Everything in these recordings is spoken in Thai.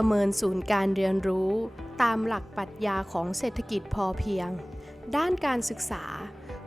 ประเมินศูนย์การเรียนรู้ตามหลักปรัชญาของเศรษฐกิจพอเพียง ด้านการศึกษา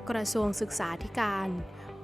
กระทรวงศึกษาธิการ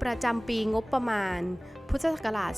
ประจำปีงบประมาณ พุทธศักราช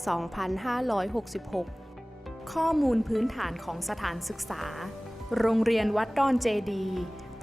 2566 ข้อมูลพื้นฐานของสถานศึกษา โรงเรียนวัดดอนเจดี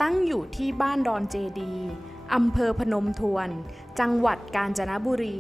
ตั้งอยู่ที่บ้านดอนเจดีอำเภอพนมทวน จังหวัดกาญจนบุรี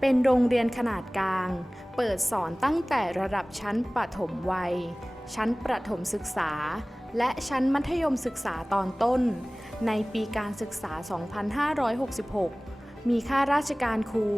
เป็นโรงเรียนขนาดกลาง เปิดสอนตั้งแต่ระดับชั้นประถมวัย ชั้นประถมศึกษา และชั้นมัธยมศึกษาตอนต้น ในปีการศึกษา 2566 มีข้าราชการครู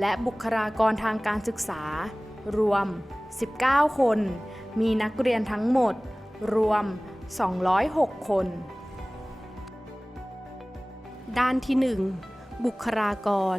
และบุคลากรทางการศึกษา รวม 19 คน มีนักเรียนทั้งหมด รวม 206 คน ด้านที่ 1 บุคลากร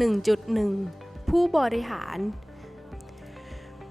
1.1 ผู้บริหาร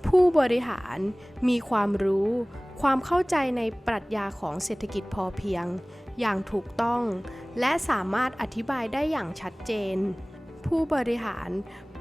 ผู้บริหารมีความรู้ ความเข้าใจในปรัชญาของเศรษฐกิจพอเพียง อย่างถูกต้อง และสามารถอธิบายได้อย่างชัดเจน ผู้บริหาร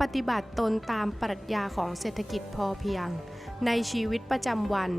ปฏิบัติตนตามปรัชญาของเศรษฐกิจพอเพียง ในชีวิตประจำวัน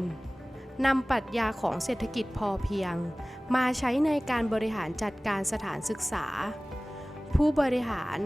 นำปรัชญาของเศรษฐกิจพอเพียง มาใช้ในการบริหารจัดการสถานศึกษา ผู้บริหาร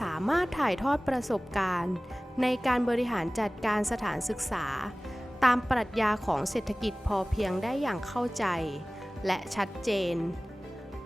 สามารถถ่ายทอดประสบการณ์ ในการบริหารจัดการสถานศึกษา ตามปรัชญาของเศรษฐกิจพอเพียงได้อย่างเข้าใจ และชัดเจน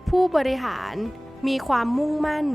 ผู้บริหารมีความมุ่งมั่น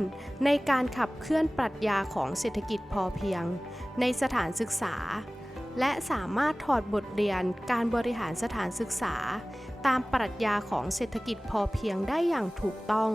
ในการขับเคลื่อนปรัชญาของเศรษฐกิจพอเพียง ในสถานศึกษา และสามารถถอดบทเรียนการบริหารสถานศึกษา ตามปรัชญาของเศรษฐกิจพอเพียงได้อย่างถูกต้อง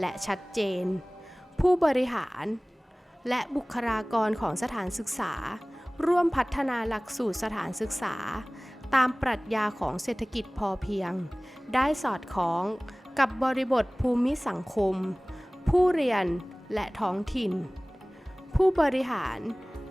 และชัดเจน ผู้บริหาร และบุคลากรของสถานศึกษา ร่วมพัฒนาหลักสูตรสถานศึกษา ตามปรัชญาของเศรษฐกิจพอเพียง ได้สอดคล้องกับบริบทภูมิสังคม ผู้เรียนและท้องถิ่น ผู้บริหาร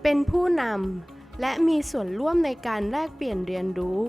เป็นผู้นำและมีส่วนร่วมในการแลกเปลี่ยนเรียนรู้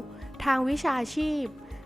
ทางวิชาชีพ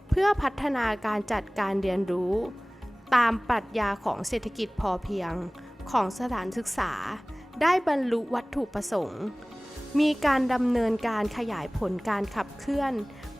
เพื่อพัฒนาการจัดการเรียนรู้ ตามปรัชญาของเศรษฐกิจพอเพียง ของสถานศึกษา ได้บรรลุวัตถุประสงค์ มีการดำเนินการขยายผลการขับเคลื่อน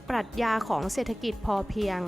ปรัชญาของเศรษฐกิจพอเพียง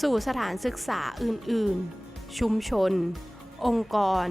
สู่สถานศึกษาอื่น ๆ ชุมชน องค์กร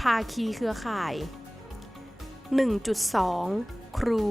ภาคีเครือข่าย 1.2 ครู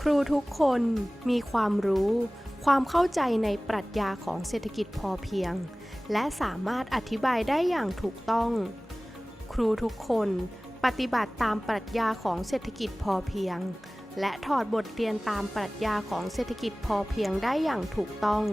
ครูทุกคนมีความรู้ความเข้าใจในปรัชญาของเศรษฐกิจพอเพียง และสามารถอธิบายได้อย่างถูกต้อง ครูทุกคนปฏิบัติตามปรัชญาของเศรษฐกิจพอเพียง และถอดบทเรียนตามปรัชญาของเศรษฐกิจพอเพียงได้อย่างถูกต้อง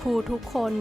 ครูทุกคน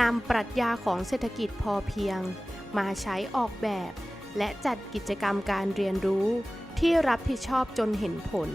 นำปรัชญาของเศรษฐกิจพอเพียง มาใช้ออกแบบ และจัดกิจกรรมการเรียนรู้ที่รับผิดชอบจนเห็นผล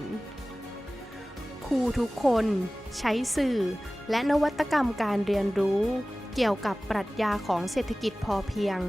ครูทุกคนใช้สื่อและนวัตกรรมการเรียนรู้ เกี่ยวกับปรัชญาของเศรษฐกิจพอเพียง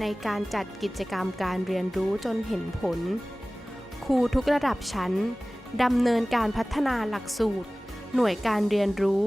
ในการจัดกิจกรรมการเรียนรู้จนเห็นผล ครูทุกระดับชั้นดำเนินการพัฒนาหลักสูตร หน่วยการเรียนรู้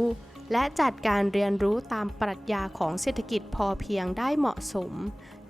และจัดการเรียนรู้ตามปรัชญาของเศรษฐกิจพอเพียงได้เหมาะสม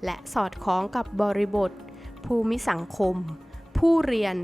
และสอดคล้องกับบริบท ภูมิสังคม ผู้เรียน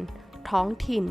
ท้องถิ่น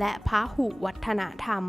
และพหุวัฒนธรรม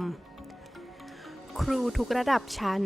ครูทุกระดับชั้น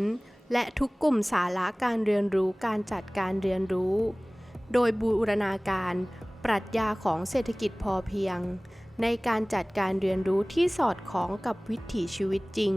และทุกกลุ่มสาระการเรียนรู้การจัดการเรียนรู้ โดยบูรณาการปรัชญาของเศรษฐกิจพอเพียง ในการจัดการเรียนรู้ที่สอดคล้องกับวิถีชีวิตจริง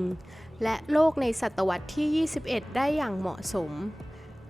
และโลกในศตวรรษที่ 21 ได้อย่างเหมาะสม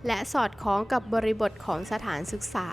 และสอดคล้องกับบริบทของสถานศึกษา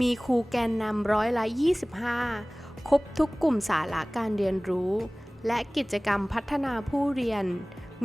มีครูแกนนำร้อยละ 25 ครบทุกกลุ่มสาระการเรียนรู้ และกิจกรรมพัฒนาผู้เรียน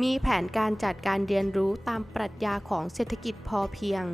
มีแผนการจัดการเรียนรู้ตามปรัชญาของเศรษฐกิจพอเพียง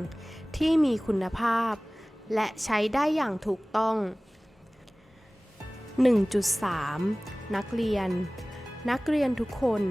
ที่มีคุณภาพ และใช้ได้อย่างถูกต้อง 1.3 นักเรียน นักเรียนทุกคน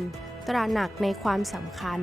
ตระหนักในความสำคัญ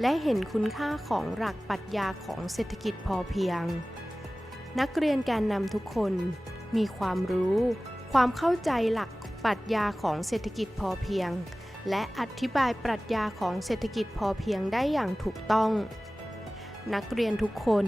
และเห็นคุณค่าของหลักปรัชญาของเศรษฐกิจพอเพียง นักเรียนแกนนำทุกคนมีความรู้ ความเข้าใจหลักปรัชญาของเศรษฐกิจพอเพียง และอธิบายปรัชญาของเศรษฐกิจพอเพียงได้อย่างถูกต้อง นักเรียนทุกคน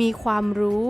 มีความรู้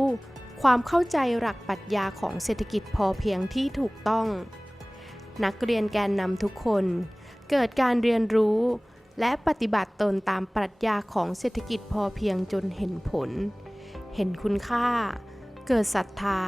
ความเข้าใจหลักปรัชญาของเศรษฐกิจพอเพียงที่ถูกต้อง นักเรียนแกนนำทุกคน เกิดการเรียนรู้ และปฏิบัติตนตามปรัชญาของเศรษฐกิจพอเพียงจนเห็นผล เห็นคุณค่า เกิดศรัทธา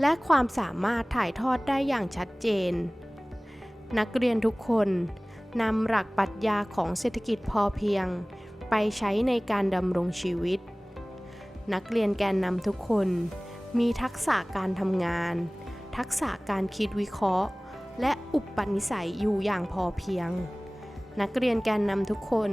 และความสามารถถ่ายทอดได้อย่างชัดเจน นักเรียนทุกคนนำหลักปรัชญาของเศรษฐกิจพอเพียง ไปใช้ในการดำรงชีวิต นักเรียนแกนนำทุกคน มีทักษะการทำงาน ทักษะการคิดวิเคราะห์ และอุปนิสัยอยู่อย่างพอเพียง นักเรียนแกนนำทุกคน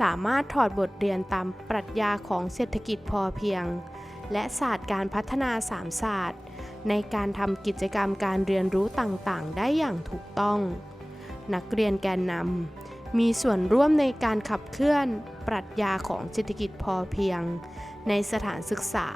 สามารถถอดบทเรียนตามปรัชญาของเศรษฐกิจพอเพียง และศาสตร์การพัฒนาสามศาสตร์ ในการทำกิจกรรมการเรียนรู้ต่างๆ ได้อย่างถูกต้อง นักเรียนแกนนำมีส่วนร่วมในการขับเคลื่อนปรัชญาของเศรษฐกิจพอเพียง ในสถานศึกษา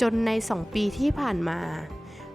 จนในสองปีที่ผ่านมา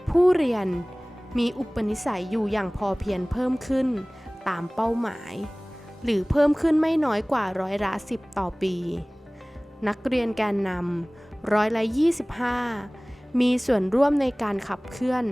ผู้เรียนมีอุปนิสัยอยู่อย่างพอเพียงเพิ่มขึ้นตามเป้าหมาย หรือเพิ่มขึ้นไม่น้อยกว่าร้อยละ10ต่อปี นักเรียนแกนนำร้อยละ25 มีส่วนร่วมในการขับเคลื่อน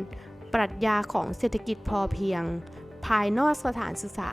ปรัชญาของเศรษฐกิจพอเพียง ภายนอกสถานศึกษา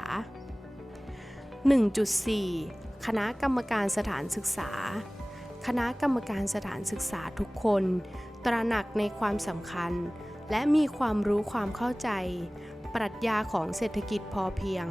1.4 คณะกรรมการสถานศึกษา คณะกรรมการสถานศึกษาทุกคน ตระหนักในความสำคัญ และมีความรู้ความเข้าใจ ปรัชญาของเศรษฐกิจพอเพียง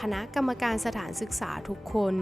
คณะกรรมการสถานศึกษาทุกคน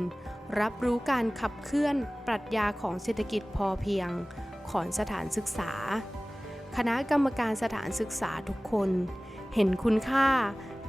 รับรู้การขับเคลื่อน ปรัชญาของเศรษฐกิจพอเพียง ของสถานศึกษา คณะกรรมการสถานศึกษาทุกคน เห็นคุณค่า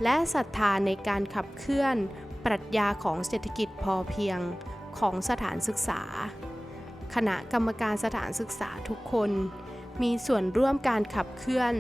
และศรัทธาในการขับเคลื่อน ปรัชญาของเศรษฐกิจพอเพียงของสถานศึกษา คณะกรรมการสถานศึกษาทุกคน มีส่วนร่วมการขับเคลื่อน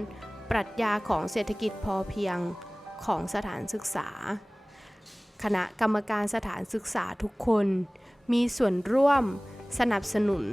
ปรัชญาของเศรษฐกิจพอเพียงของสถานศึกษา คณะกรรมการสถานศึกษาทุกคน มีส่วนร่วม สนับสนุน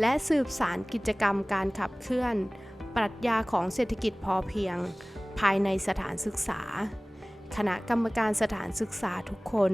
และสืบสารกิจกรรมการขับเคลื่อน ปรัชญาของเศรษฐกิจพอเพียง ภายในสถานศึกษา คณะกรรมการสถานศึกษาทุกคน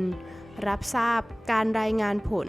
รับทราบการรายงานผล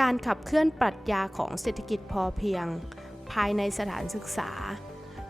การขับเคลื่อนปรัชญาของเศรษฐกิจพอเพียง ภายในสถานศึกษา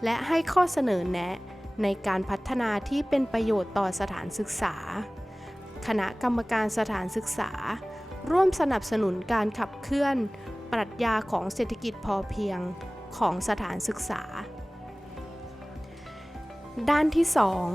และให้ข้อเสนอแนะในการพัฒนาที่เป็นประโยชน์ต่อสถานศึกษา คณะกรรมการสถานศึกษา ร่วมสนับสนุนการขับเคลื่อน ปรัชญาของเศรษฐกิจพอเพียงของสถานศึกษา ด้านที่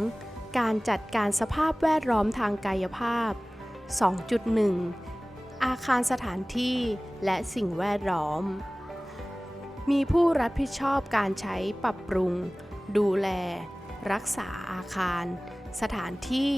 2 การจัดการสภาพแวดล้อมทางกายภาพ 2.1 อาคารสถานที่และสิ่งแวดล้อม มีผู้รับผิดชอบการใช้ปรับปรุง ดูแล รักษาอาคาร สถานที่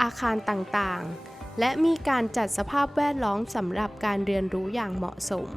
อาคารต่างๆ และมีการจัดสภาพแวดล้อมสำหรับการเรียนรู้อย่างเหมาะสม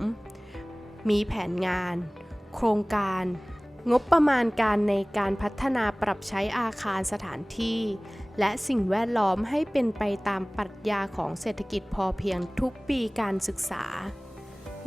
มีแผนงาน โครงการ งบประมาณการในการพัฒนาปรับใช้อาคารสถานที่ และสิ่งแวดล้อมให้เป็นไปตามปรัชญาของเศรษฐกิจพอเพียงทุกปีการศึกษา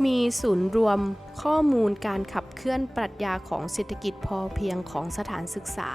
มีศูนย์รวมข้อมูลการขับเคลื่อนปรัชญาของเศรษฐกิจพอเพียงของสถานศึกษา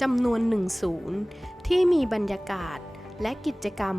จำนวนหนึ่งศูนย์ที่มีบรรยากาศและกิจกรรม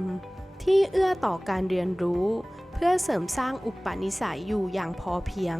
ที่เอื้อต่อการเรียนรู้ เพื่อเสริมสร้างอุปนิสัยอยู่อย่างพอเพียง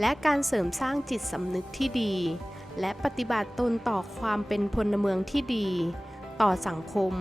และการเสริมสร้างจิตสำนึกที่ดี และปฏิบัติตนต่อความเป็นพลเมืองที่ดี ต่อสังคม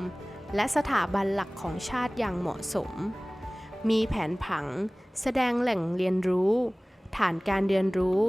และสถาบันหลักของชาติอย่างเหมาะสม มีแผนผัง แสดงแหล่งเรียนรู้ ฐานการเรียนรู้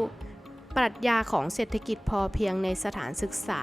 ปรัชญาของเศรษฐกิจพอเพียงในสถานศึกษา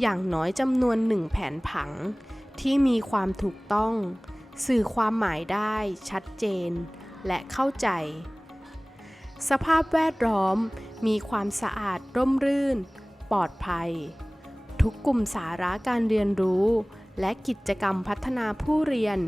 อย่างน้อยจำนวนหนึ่งแผนผัง ที่มีความถูกต้อง สื่อความหมายได้ชัดเจน และเข้าใจ สภาพแวดล้อมมีความสะอาดร่มรื่น ปลอดภัย ทุกกลุ่มสาระการเรียนรู้ และกิจกรรมพัฒนาผู้เรียน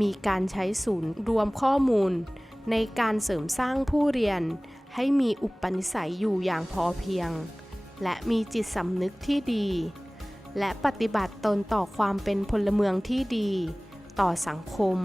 มีการใช้ศูนย์รวมข้อมูล ในการเสริมสร้างผู้เรียน ให้มีอุปนิสัยอยู่อย่างพอเพียง และมีจิตสำนึกที่ดี และปฏิบัติตนต่อความเป็นพลเมืองที่ดี ต่อสังคม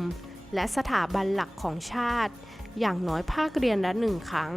และสถาบันหลักของชาติ อย่างน้อยภาคเรียนละหนึ่งครั้ง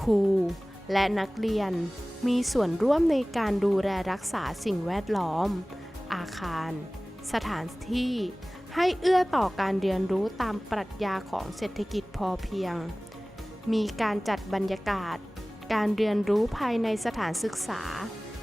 ครู และนักเรียนมีส่วนร่วมในการดูแลรักษาสิ่งแวดล้อม อาคาร สถานที่ ให้เอื้อต่อการเรียนรู้ตามปรัชญาของเศรษฐกิจพอเพียง มีการจัดบรรยากาศ การเรียนรู้ภายในสถานศึกษา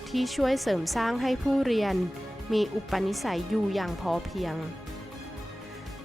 ที่ช่วยเสริมสร้างให้ผู้เรียนมีอุปนิสัยอยู่อย่างพอเพียง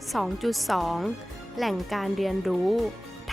2.2 แหล่งการเรียนรู้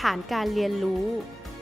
ฐานการเรียนรู้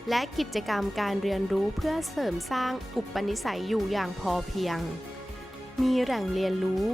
และกิจกรรมการเรียนรู้เพื่อเสริมสร้างอุปนิสัยอยู่อย่างพอเพียง มีแหล่งเรียนรู้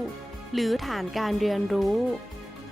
หรือฐานการเรียนรู้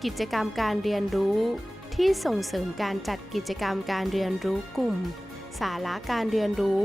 กิจกรรมการเรียนรู้ ที่ส่งเสริมการจัดกิจกรรมการเรียนรู้กลุ่ม สาระการเรียนรู้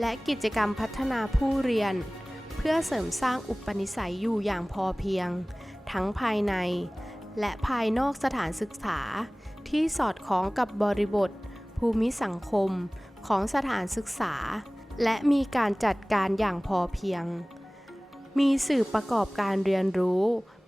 และกิจกรรมพัฒนาผู้เรียน เพื่อเสริมสร้างอุปนิสัยอยู่อย่างพอเพียง ทั้งภายใน และภายนอกสถานศึกษา ที่สอดคล้องกับบริบท ภูมิสังคมของสถานศึกษา และมีการจัดการอย่างพอเพียง มีสื่อประกอบการเรียนรู้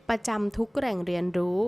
ประจำทุกแหล่งเรียนรู้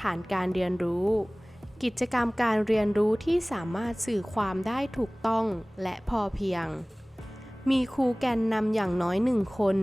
ฐานการเรียนรู้ กิจกรรมการเรียนรู้ที่สามารถสื่อความได้ถูกต้องและพอเพียง มีครูแกนนำอย่างน้อยหนึ่งคน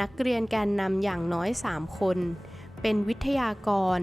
นักเรียนแกนนำอย่างน้อย 3 คน เป็นวิทยากร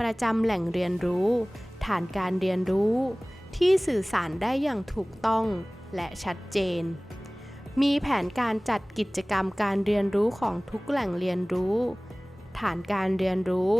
ประจำแหล่งเรียนรู้ ฐานการเรียนรู้ ที่สื่อสารได้อย่างถูกต้องและชัดเจน มีแผนการจัดกิจกรรมการเรียนรู้ของทุกแหล่งเรียนรู้ ฐานการเรียนรู้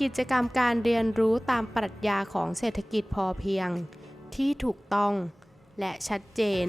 กิจกรรมการเรียนรู้ตามปรัชญาของเศรษฐกิจพอเพียง ที่ถูกต้องและชัดเจน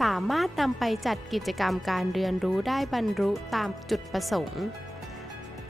สามารถนำไปจัดกิจกรรมการเรียนรู้ได้บรรลุตามจุดประสงค์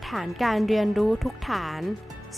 ฐานการเรียนรู้ทุกฐาน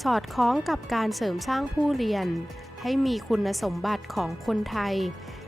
สอดคล้องกับการเสริมสร้างผู้เรียน ให้มีคุณสมบัติของคนไทย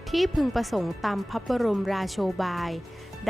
ที่พึงประสงค์ตามพระบรมราโชบาย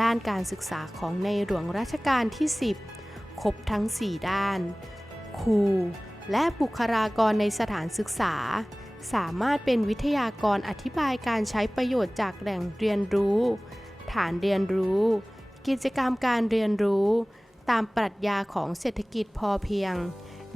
ด้านการศึกษาของในหลวงรัชกาลที่ 10 ครบทั้ง 4 ด้าน ครู และบุคลากรในสถานศึกษา สามารถเป็นวิทยากรอธิบายการใช้ประโยชน์จากแหล่งเรียนรู้ ฐานเรียนรู้ กิจกรรมการเรียนรู้ ตามปรัชญาของเศรษฐกิจพอเพียง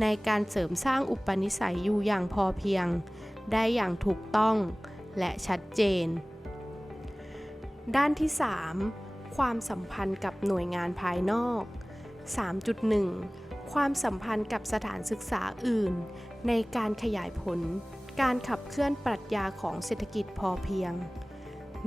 ในการเสริมสร้างอุปนิสัยอยู่อย่างพอเพียง ได้อย่างถูกต้องและชัดเจน ด้านที่ 3 ความสัมพันธ์กับหน่วยงานภายนอก 3.1 ความสัมพันธ์กับสถานศึกษาอื่น ในการขยายผล การขับเคลื่อนปรัชญาของเศรษฐกิจพอเพียง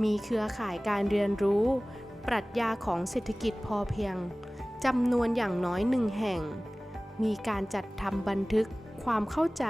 มีเครือข่ายการเรียนรู้ ปรัชญาของเศรษฐกิจพอเพียง จำนวนอย่างน้อยหนึ่งแห่ง มีการจัดทำบันทึกความเข้าใจ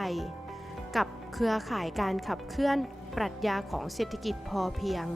กับเครือข่ายการขับเคลื่อนปรัชญาของเศรษฐกิจพอเพียง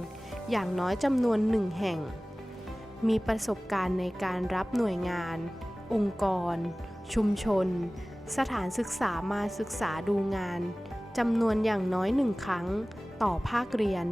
อย่างน้อยจำนวนหนึ่งแห่ง มีประสบการณ์ในการรับหน่วยงาน องค์กร ชุมชน สถานศึกษามาศึกษาดูงานจำนวนอย่างน้อยหนึ่งครั้งต่อภาคเรียน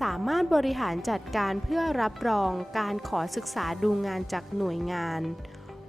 สามารถบริหารจัดการเพื่อรับรองการขอศึกษาดูงานจากหน่วยงาน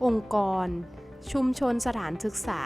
องค์กร ชุมชนสถานศึกษา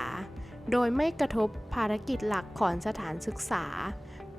โดยไม่กระทบภารกิจหลักของสถานศึกษา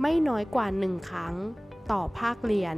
ไม่น้อยกว่าหนึ่งครั้งต่อภาคเรียน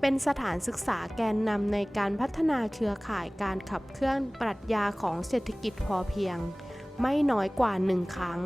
เป็นสถานศึกษาแกนนำในการพัฒนาเครือข่ายการขับเคลื่อนปรัชญาของเศรษฐกิจพอเพียง ไม่น้อยกว่าหนึ่งครั้ง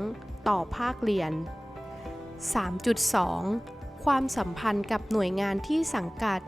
ต่อภาคเรียน 3.2 ความสัมพันธ์กับหน่วยงานที่สังกัด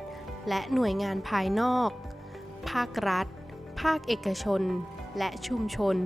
และหน่วยงานภายนอก ภาครัฐ ภาคเอกชน และชุมชน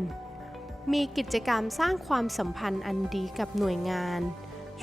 มีกิจกรรมสร้างความสัมพันธ์อันดีกับหน่วยงาน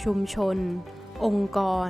ชุมชน องค์กร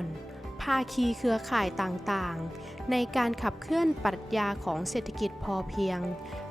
ภาคีเครือข่ายต่างๆ ในการขับเคลื่อนปรัชญาของเศรษฐกิจพอเพียง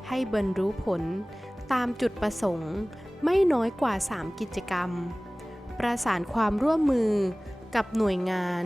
ให้บรรลุผลตามจุดประสงค์ไม่น้อยกว่า 3 กิจกรรม ประสานความร่วมมือ กับหน่วยงาน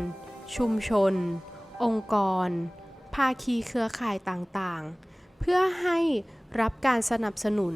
ชุมชน องค์กร ภาคีเครือข่ายต่างๆ เพื่อให้รับการสนับสนุน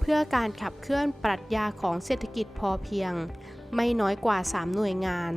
เพื่อการขับเคลื่อนปรัชญาของเศรษฐกิจพอเพียง ไม่น้อยกว่า 3 หน่วยงาน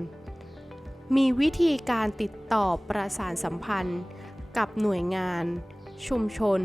มีวิธีการติดต่อประสานสัมพันธ์ กับหน่วยงาน ชุมชน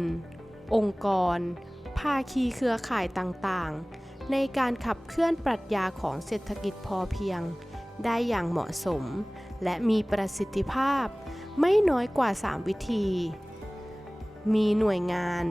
องค์กร ภาคีเครือข่ายต่างๆ ในการขับเคลื่อนปรัชญาของเศรษฐกิจพอเพียง ได้อย่างเหมาะสม และมีประสิทธิภาพ ไม่น้อยกว่า 3 วิธี มีหน่วยงาน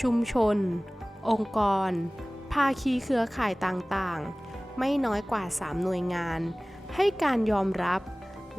ชุมชน องค์กร ภาคีเครือข่ายต่างๆ ไม่น้อยกว่า 3 หน่วยงาน ให้การยอมรับ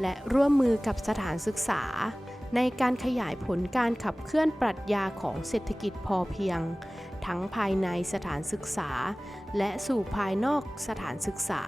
และร่วมมือกับสถานศึกษา ในการขยายผลการขับเคลื่อนปรัชญาของเศรษฐกิจพอเพียง ทั้งภายในสถานศึกษา และสู่ภายนอกสถานศึกษา